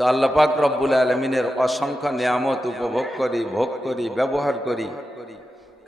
তো আল্লাহ পাক রব্বুল আলমিনের অসংখ্য নিয়ামত উপভোগ করি, ভোগ করি, ব্যবহার করি।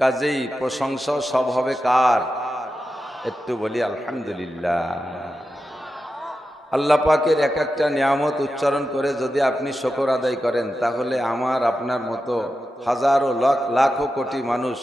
কাজেই প্রশংসা সব হবে কার? একটু বলি আলহামদুলিল্লাহ। আল্লাহ পাকের এক একটা নিয়ামত উচ্চারণ করে যদি আপনি শকর আদায় করেন, তাহলে আমার, আপনার মতো হাজারো লাখ, লাখো কোটি মানুষ,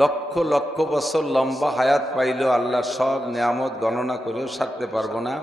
লক্ষ লক্ষ বছর লম্বা হায়াত পাইলেও আল্লাহ সব নিয়ামত গণনা করেও সারতে পারব না,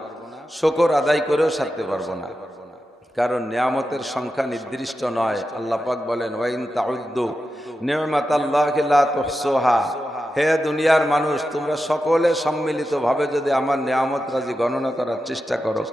শকর আদায় করেও সারতে পারব না। কারণ নিয়ামতের সংখ্যা নির্দিষ্ট নয়। আল্লাহ পাক বলেন, ওয়াইন তাউদ্দু, নিয়মাতাল্লাহ লা তুহসুহা। হে দুনিয়ার মানুষ, তোমরা সকলে সম্মিলিতভাবে যদি আমার নিয়ামত রাজি গণনা করার চেষ্টা করো,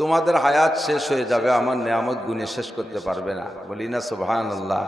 তোমাদের হায়াত শেষ হয়ে যাবে, আমার নিয়ামত গুণে শেষ করতে পারবে না। বলি না সুবহান আল্লাহ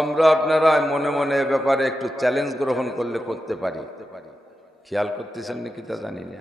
আমরা আপনারা মনে মনে ব্যাপারে একটু চ্যালেঞ্জ গ্রহণ করলে করতে পারি। খেয়াল করতেছেন নাকি তা জানি না।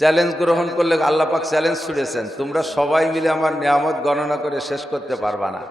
চ্যালেঞ্জ গ্রহণ করলে আল্লাহ পাক চ্যালেঞ্জ ছুড়েছেন। তোমরা সবাই মিলে আমার নিয়ামত গণনা করে শেষ করতে পারবা না।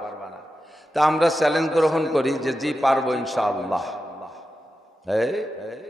তা আমরা চ্যালেঞ্জ গ্রহণ করি যে জি পারব ইনশাআল্লাহ।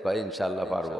কয় ইনশাআল্লাহ পারব।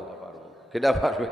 কেটা পারবে?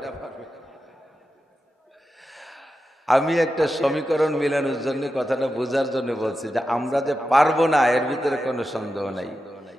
আমি একটা সমীকরণ মিলানোর জন্য কথাটা বোঝার জন্য বলছি যে আমরা যে পারব না, এর ভিতরে কোনো সন্দেহ নাই।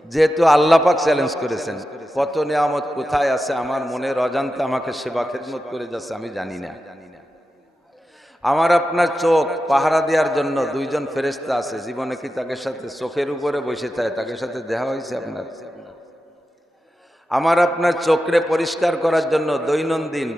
যেহেতু আল্লাহ পাক চ্যালেঞ্জ করেছেন, কত নিয়ামত কোথায় আছে, আমার মনের অজান্তে আমাকে সেবা খেদমত করে যাচ্ছে, আমি জানি না। আমার আপনার চোখ পাহারা দেওয়ার জন্য দুইজন ফেরেস্তা আছে, জীবনে কি তাকে সাথে চোখের উপরে বসে থাকে, তাকে সাথে দেখা হয়েছে আপনার? আমার আপনার চোখরে পরিষ্কার করার জন্য দৈনন্দিন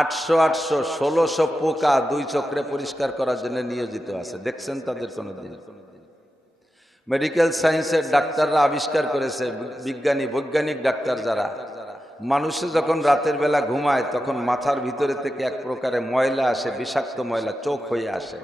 আটশো আটশো ষোলোশো পোকা দুই চক্রে পরিষ্কার করার জন্য নিয়োজিত আছে, দেখছেন তাদের কোনোদিন? মেডিকেল সায়েন্সের ডাক্তাররা আবিষ্কার করেছে, বিজ্ঞানী, বৈজ্ঞানিক ডাক্তার যারা। মানুষে যখন রাতের বেলা ঘুমায়, তখন মাথার ভিতরে থেকে এক প্রকারে ময়লা আসে, বিষাক্ত ময়লা, চোখ হয়ে আসে।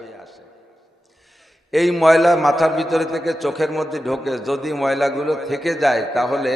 এই ময়লা মাথার ভিতরে থেকে চোখের মধ্যে ঢোকে, যদি ময়লাগুলো থেকে যায়, তাহলে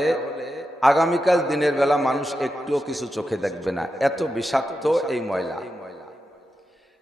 আগামীকাল দিনের বেলা মানুষ একটুও কিছু চোখে দেখবে না। এত বিষাক্ত এই ময়লা।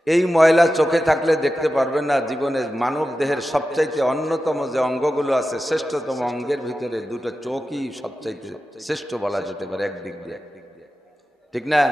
এই ময়লা চোখে থাকলে দেখতে পারবে না, জীবনে মানব দেহের সবচাইতে অন্যতম যে অঙ্গগুলো আছে, শ্রেষ্ঠতম অঙ্গের ভিতরে দুটো চোখই সবচাইতে শ্রেষ্ঠ বলা যেতে পারে একদিক দিয়ে। ঠিক না?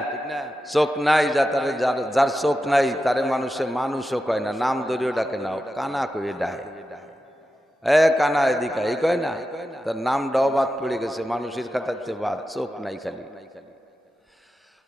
চোখ নাই যা তার, যার যার চোখ নাই, তারে মানুষে মানুষও কয় না, নাম ধরিও ডাকে না কানা কয়ে ডাহে। এ কানা এদিকে, এই কয় না? তার নামটাও বাদ পড়ে গেছে, মানুষের খাতার বাদ, চোখ নাই খালি।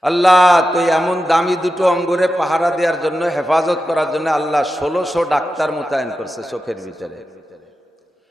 আল্লাহ তো এমন দামি দুটো অঙ্গরে পাহারা দেওয়ার জন্য, হেফাজত করার জন্য আল্লাহ ষোলোশো ডাক্তার মোতায়েন করছে চোখের ভিতরে।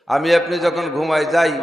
আমি আপনি যখন ঘুমাই যাই,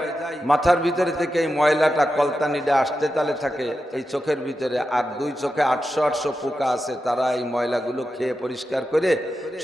মাথার ভিতরে থেকে এই ময়লাটা কলতানিটা আসতে তালে থাকে, এই চোখের ভিতরে, আর দুই চোখে আটশো আটশো পোকা আছে, তারা এই ময়লাগুলো খেয়ে পরিষ্কার করে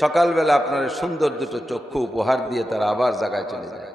সকালবেলা আপনার সুন্দর দুটো চক্ষু উপহার দিয়ে তারা আবার জায়গায় চলে যায়।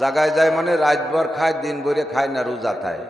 জায়গায় যায় মানে রাতভর খায় দিন ভরে খায় না, রোজা খায়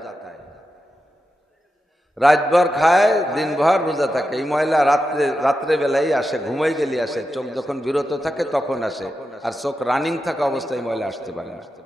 রাতভর খায়, দিনভর রোজা থাকে। এই ময়লা রাত্রে রাত্রে বেলায় আসে, ঘুমাই গেলে আসে। চোখ যখন বিরত থাকে, তখন আসে। আর চোখ রানিং থাকা অবস্থায় ময়লা আসতে পারে না।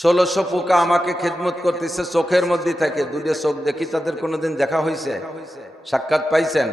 ষোলোশো পোকা আমাকে খেদমত করতেছে, চোখের মধ্যে থাকে। দুটো চোখ দেখি, তাদের কোনোদিন দেখা হয়েছে সাক্ষাৎ পাইছেন?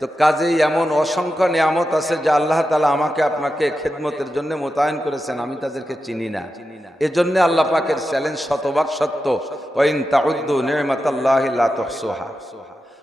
তো কাজেই এমন অসংখ্য নিয়ামত আছে যে আল্লাহ তালা আমাকে আপনাকে খেদমতের জন্য মোতায়েন করেছেন, আমি তাদেরকে চিনি না। এজন্য আল্লাহ পাকের চ্যালেঞ্জ শতভাগ সত্য। ওয়াইন তাউদ্দু নিয়মাতাল্লাহ লা তুহসুহা।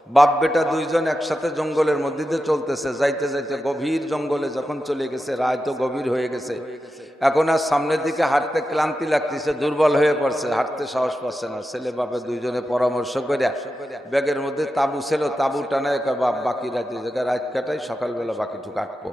বাপ বেটা দুইজন একসাথে জঙ্গলের মধ্যে দিয়ে চলতেছে, যাইতে যাইতে গভীর জঙ্গলে যখন চলে গেছে, রায় তো গভীর হয়ে গেছে। এখন আর সামনের দিকে হাঁটতে ক্লান্তি লাগতেছে, দুর্বল হয়ে পড়ছে, হাঁটতে সাহস পাচ্ছে না। ছেলে বাপে দুইজনে পরামর্শ করে ব্যাগের মধ্যে তাবু ছিল, তাবু টানায় বাপ, বাকি রাতে জায়গায় রাত কাটাই, সকালবেলা বাকি বাকিটুকু কাটবো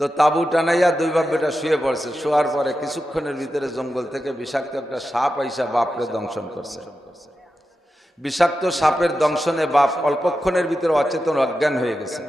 তো তাবু টানাইয়া দুই বাপ বেটা শুয়ে পড়ছে। শোয়ার পরে কিছুক্ষণের ভিতরে জঙ্গল থেকে বিষাক্ত একটা সাপ আইসা বাপরে দংশন করছে। বিষাক্ত সাপের দংশনে বাপ অল্পক্ষণের ভিতরে অচেতন অজ্ঞান হয়ে গেছে।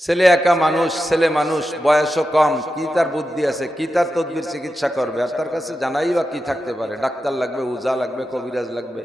ছেলে একা মানুষ, ছেলে মানুষ, বয়সও কম, কি তার বুদ্ধি আছে, কি তার তদবির চিকিৎসা করবে, আর তার কাছে জানাই বা কি থাকতে পারে, ডাক্তার লাগবে, উজা লাগবে, কবিরাজ লাগবে,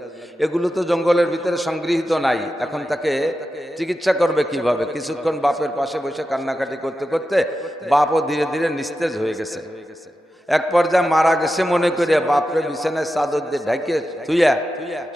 এগুলো তো জঙ্গলের ভিতরে সংগৃহীত নাই, এখন তাকে চিকিৎসা করবে কীভাবে? কিছুক্ষণ বাপের পাশে বসে কান্নাকাটি করতে করতে বাপও ধীরে ধীরে নিস্তেজ হয়ে গেছে। এক পর্যায়ে মারা গেছে মনে করে, বাপরে বিছানায় চাদর দিয়ে ঢাকে থুইয়া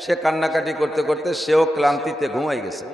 সে কান্নাকাটি করতে করতে সেও ক্লান্তিতে ঘুমাই গেছে।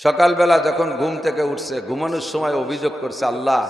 সকালবেলা যখন ঘুম থেকে উঠছে, ঘুমানোর সময় অভিযোগ করছে, আল্লাহ,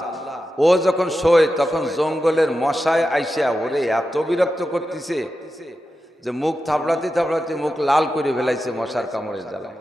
ও যখন শোয় তখন জঙ্গলের মশায় আইসা ওরে এত বিরক্ত করতেছে যে মুখ থাপড়াতে থাপড়াতে মুখ লাল করে ফেলাইছে মশার কামড়ে জ্বালায়।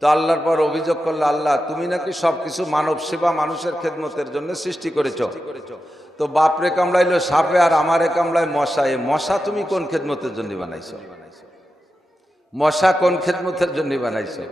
তো আল্লাহর পর অভিযোগ করল, আল্লাহ, তুমি নাকি সবকিছু মানব সেবা মানুষের খেদমতের জন্য সৃষ্টি করেছ। তো বাপরে কামড়াইলো, সাপে আর আমারে কামড়ায় মশা। এ মশা তুমি কোন খেদমতের জন্য বানাইছো? মশা কোন খেদমতের জন্য বানাইছো?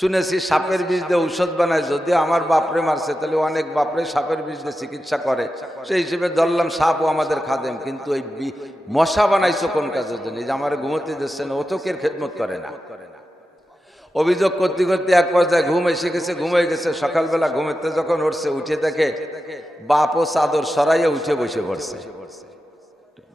শুনেছি সাপের বীজ দিয়ে ঔষধ বানায়, যদি আমার বাপরে মারছে, তাহলে অনেক বাপরে সাপের বীজ দিয়ে চিকিৎসা করে। সেই হিসেবে ধরলাম সাপও আমাদের খাদেম, কিন্তু এই মশা বানাইছো কোন কাজের জন্য? যে আমার ঘুমোতে দিচ্ছে না ও তো খেদমত করে না? অভিযোগ করতে করতে এক পর্যায়ে ঘুম এসে গেছে ঘুমিয়ে গেছে। সকালবেলা ঘুমেতে যখন উঠছে, উঠে দেখে বাপ ও চাদর সরাইয়ে উঠে বসে পড়ছে।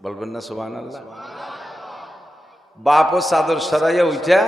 বলবেন না আল্লাহ বাপ ও চাদর সরাইয়া উঠা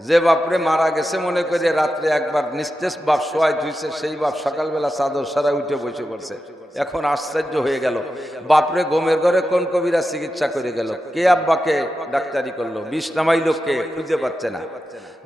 যে বাপরে মারা গেছে, মনে করে রাত্রে একবার নিস্তেজ বাপ শোয়াই ধুইছে, সেই বাপ সকালবেলা চাদর সারা উঠে বসে পড়ছে। এখন আশ্চর্য হয়ে গেল। বাপরে গোমের ঘরে কোন কবিরা চিকিৎসা করে গেল? কে আব্বাকে ডাক্তারি করল? বিষ নামাইলো কে? খুঁজে পাচ্ছে না।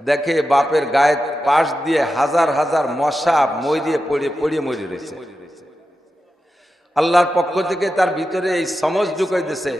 দেখে বাপের গায়ের পাশ দিয়ে হাজার হাজার মশা মরিয়ে পড়ে পড়িয়ে মরি রয়েছে। আল্লাহর পক্ষ থেকে তার ভিতরে এই সমজ ঢুকাই দিছে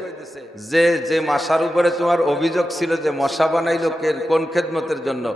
যে যে মশার উপরে তোমার অভিযোগ ছিল যে মশা বানাইলো কোন খেদমতের জন্য?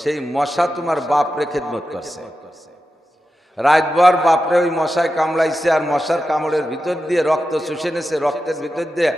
সেই মশা তোমার বাপরে খেদমত করছে। রাতবার বাপরে ওই মশায় কামড়াইছে আর মশার কামড়ের ভিতর দিয়ে রক্ত শুষে নেছে, রক্তের ভিতর দিয়ে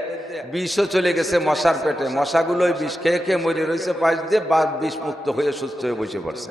বিষও চলে গেছে মশার পেটে। মশাগুলো বিষ খেয়ে খেয়ে মরে রয়েছে পাশ দিয়ে বা বিষ মুক্ত হয়ে সুস্থ হয়ে বসে পড়ছে।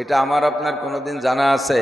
এটা আমার আপনার কোনোদিন জানা আছে?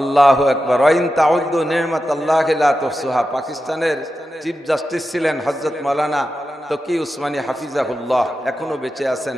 আল্লাহ একবার রইন তাউদ্দু নির্মাত আল্লাহ তোসুহা পাকিস্তানের চিফ জাস্টিস ছিলেন হজরত মৌলানা তকি উসমানী হাফিজাহুল্লাহ। এখনও বেঁচে আছেন।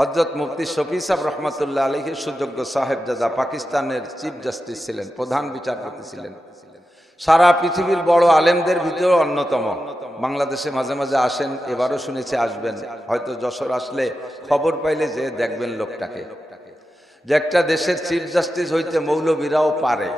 হজরত মুফতি শফি সাহ রহমতুল্লাহ আলহের সুযোগ্য সাহেব জাজা পাকিস্তানের চিফ জাস্টিস ছিলেন, প্রধান বিচারপতি ছিলেন। সারা পৃথিবীর বড় আলেমদের ভিতরে অন্যতম। বাংলাদেশে মাঝে মাঝে আসেন, এবারও শুনেছি আসবেন। হয়তো যশোর আসলে খবর পাইলে যে দেখবেন লোকটাকে। যে একটা দেশের চিফ জাস্টিস হইতে মৌলবীরাও পারে।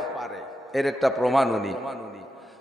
এর একটা প্রমাণ উনি।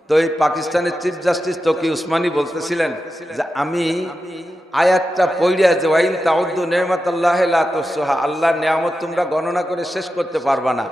তো এই পাকিস্তানের চিফ জাস্টিস তকি উসমানী বলতেছিলেন যে, আমি আয়াতটা পড়িয়া যে, ওয়াইন তাউদ্দু নেমাত আল্লাহ তোসোহা আল্লাহর নিয়ামত তোমরা গণনা করে শেষ করতে পারবা না।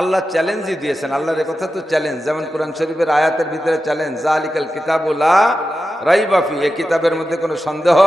আল্লাহ চ্যালেঞ্জই দিয়েছেন। আল্লাহর কথা তো চ্যালেঞ্জ। যেমন কোরআন শরীফের আয়াতের ভিতরে চ্যালেঞ্জ জালিকাল কিতাবুল্লাহ রাইবাফি এ কিতাবের মধ্যে কোনো সন্দেহ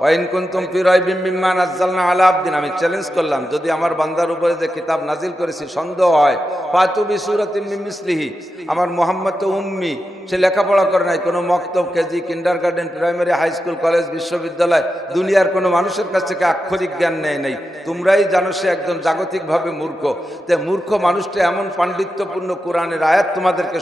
ওয়াইন কুন্তুম ফিরাই মিম্মা নাযালনা আলা আবদিন। আমি চ্যালেঞ্জ করলাম, যদি আমার বান্দার উপরে যে কিতাব নাজিল করেছি, সন্দেহ হয় পাতু বি সূরাতিন মিন মিসলিহি। আমার মোহাম্মদ উম্মি। সে লেখাপড়া করে নাই, কোনো মক্তব, KG kindergarten primary high school college বিশ্ববিদ্যালয়, দুনিয়ার কোনো মানুষের কাছ থেকে আক্ষরিক জ্ঞান নেয় নাই। তোমরাই জানো সে একজন জাগতিকভাবে মূর্খ। তে মূর্খ মানুষটা এমন পাণ্ডিত্যপূর্ণ কোরআনের আয়াত তোমাদেরকে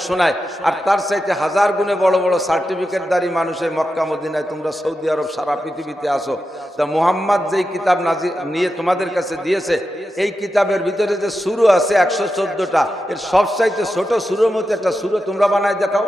শোনায়, আর তার চাইতে হাজার গুণে বড় বড় সার্টিফিকেটদারি মানুষের মক্কা, মদিনায় তোমরা সৌদি আরব, সারা পৃথিবীতে আসো। তা মুহাম্মদ যেই কিতাব নাজি, নিয়ে তোমাদের কাছে দিয়েছে, এই কিতাবের ভিতরে যে সুরো আছে একশো চোদ্দটা, এর সব চাইতে ছোট সুরোর মতো একটা সুরো তোমরা বানায় দেখাও।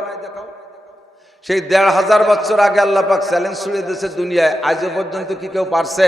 সেই দেড় হাজার বছর আগে আল্লাহ পাক চ্যালেঞ্জ ছুড়ে দিয়েছে দুনিয়ায়। আজও পর্যন্ত কি কেউ পারছে?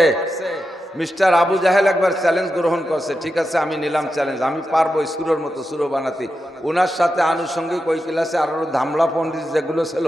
মিস্টার আবু জাহেল একবার চ্যালেঞ্জ গ্রহণ করছে। ঠিক আছে আমি নিলাম চ্যালেঞ্জ। আমি পারব সুরোর মতো সুরো বানাতে। ওনার সাথে আনুষঙ্গিক ওই ক্লাসে আরও ধামলা পণ্ডিত যেগুলো ছিল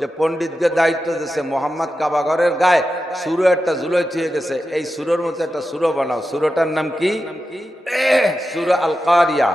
যে পণ্ডিতকে দায়িত্ব দিয়েছে মোহাম্মদ কাবাগরের গায়ে। সুরো একটা জুলোয় থুয়ে গেছে। এই সুরোর মতো একটা সুরো বানাও। সুরোটার নাম কি? সুরো আল কারিয়া